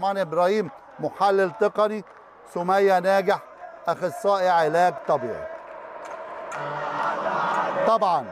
الرحمن إبراهيم محلل تقني سمية ناجح أخصائي علاج طبيعي. طبعا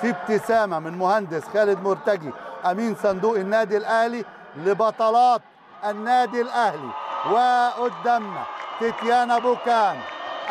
في ابتسامة من مهندس خالد مرتجي أمين صندوق النادي الأهلي لبطلات النادي الأهلي. وقدامنا تيتيانا بوكان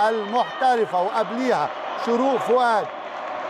المحترفة وقبليها شروق فؤاد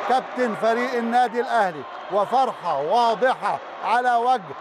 كابتن فريق النادي الأهلي. وفرحة واضحة على وجه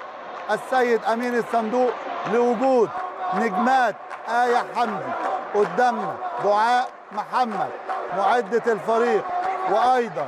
السيد أمين الصندوق لوجود نجمات آية حمدي قدامنا دعاء محمد معدة الفريق وأيضا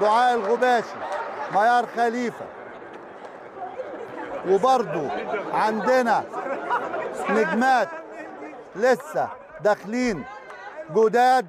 دعاء الغباشي ميار خليفة. وبرضو عندنا نجمات لسه داخلين جداد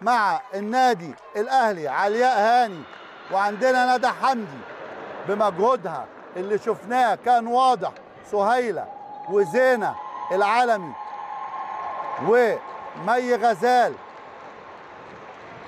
مع النادي الأهلي علياء هاني وعندنا ندى حمدي بمجهودها اللي شفناه كان واضح. سهيلة وزينة العالمي ومي غزال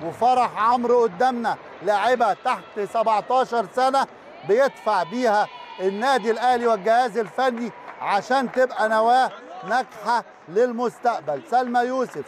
وفرح عمرو قدامنا لاعبة تحت 17 سنة بيدفع بيها النادي الأهلي والجهاز الفني عشان تبقى نواة ناجحة للمستقبل. سلمى يوسف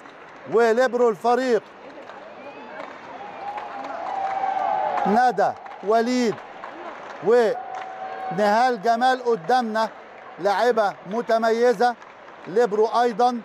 وليبرو الفريق. ندى وليد ونهال جمال قدامنا لاعبة متميزة ليبرو أيضا.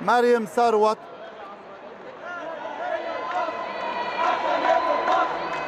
مريم ثروت.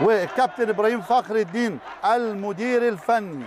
والكابتن إبراهيم فخر الدين المدير الفني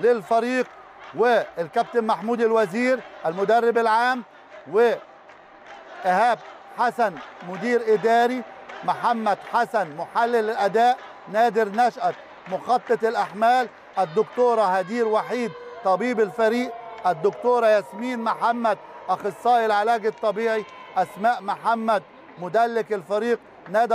للفريق. والكابتن محمود الوزير المدرب العام. وإيهاب حسن مدير إداري. محمد حسن محلل الأداء. نادر نشأت. مخطط الأحمال الدكتورة هدير وحيد طبيب الفريق الدكتورة ياسمين محمد أخصائي العلاج الطبيعي أسماء محمد مدلك الفريق ندى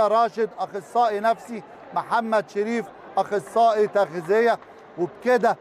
راشد أخصائي نفسي محمد شريف أخصائي تغذية وبكده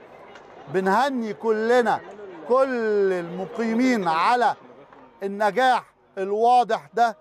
بنهني كلنا كل المقيمين على النجاح الواضح ده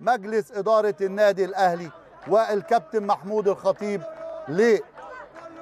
مجلس إدارة النادي الأهلي والكابتن محمود الخطيب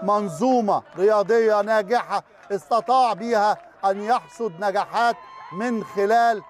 لمنظومه رياضية ناجحة استطاع بيها أن يحصد نجاحات من خلال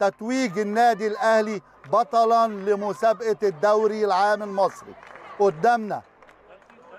تتويج النادي الأهلي بطلا لمسابقة الدوري العام المصري. قدامنا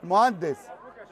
المهندس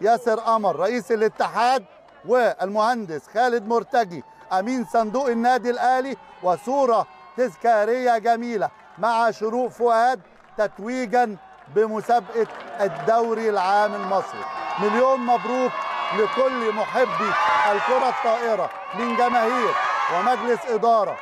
ياسر قمر رئيس الاتحاد والمهندس خالد مرتجي أمين صندوق النادي الأهلي وصورة تذكارية جميلة مع شروق فؤاد تتويجا بمسابقة الدوري العام المصري. مليون مبروك لكل محبي الكرة الطائرة من جماهير ومجلس إدارة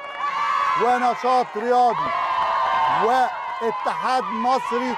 ونشاط رياضي واتحاد مصري.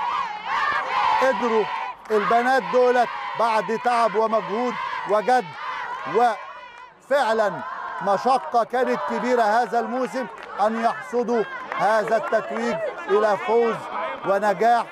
قدروا البنات دولت بعد تعب ومجهود وجد وفعلا مشقة كانت كبيرة هذا الموسم أن يحصدوا هذا التتويج إلى فوز ونجاح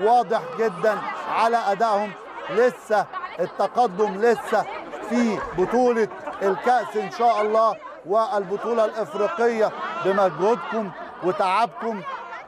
واضح جدا على أدائهم لسه التقدم لسه في بطولة الكأس إن شاء الله والبطولة الإفريقية بمجهودكم وتعبكم.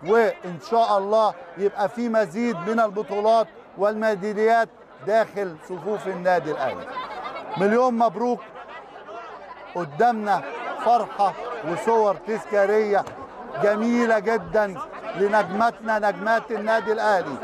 وإن شاء الله يبقى في مزيد من البطولات والميداليات داخل صفوف النادي الأهلي. مليون مبروك. قدامنا فرحة وصور تذكارية جميلة جدا لنجمتنا نجمات النادي الأهلي.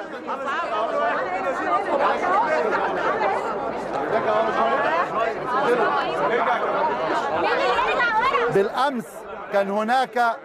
بالأمس كان هناك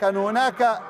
كان هناك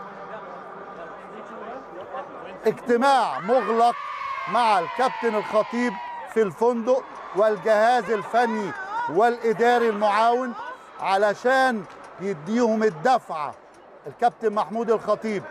اجتماع مغلق مع الكابتن الخطيب في الفندق والجهاز الفني والإداري المعاون علشان يديهم الدفعة. الكابتن محمود الخطيب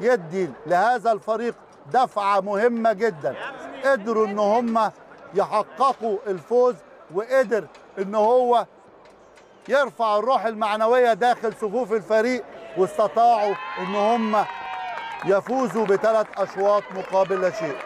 يدي لهذا الفريق دفعة مهمة جدا. قدروا إن هم يحققوا الفوز وقدر إن هو يرفع الروح المعنوية داخل صفوف الفريق واستطاعوا إن هم يفوزوا بثلاث أشواط مقابل لا شيء.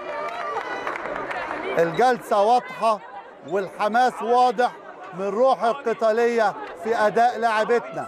الجلسة واضحة والحماس واضح من روح القتالية في أداء لاعبتنا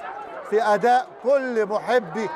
في أداء كل محبي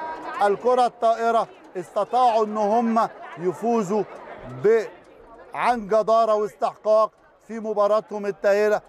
الكرة الطائرة استطاعوا أن هم يفوزوا عن جدارة واستحقاق في مباراتهم التاهلة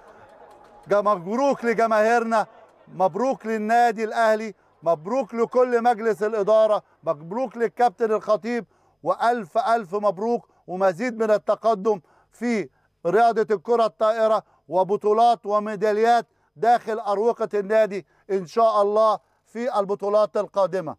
مبروك لجماهيرنا مبروك للنادي الأهلي مبروك لكل مجلس الإدارة مبروك للكابتن الخطيب وألف ألف مبروك ومزيد من التقدم في رياضة الكرة الطائرة وبطولات وميداليات داخل أروقة النادي إن شاء الله في البطولات القادمة.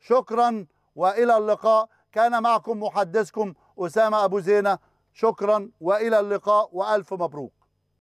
شكرا وإلى اللقاء. كان معكم محدثكم أسامة أبو زينة. شكرا وإلى اللقاء وألف مبروك.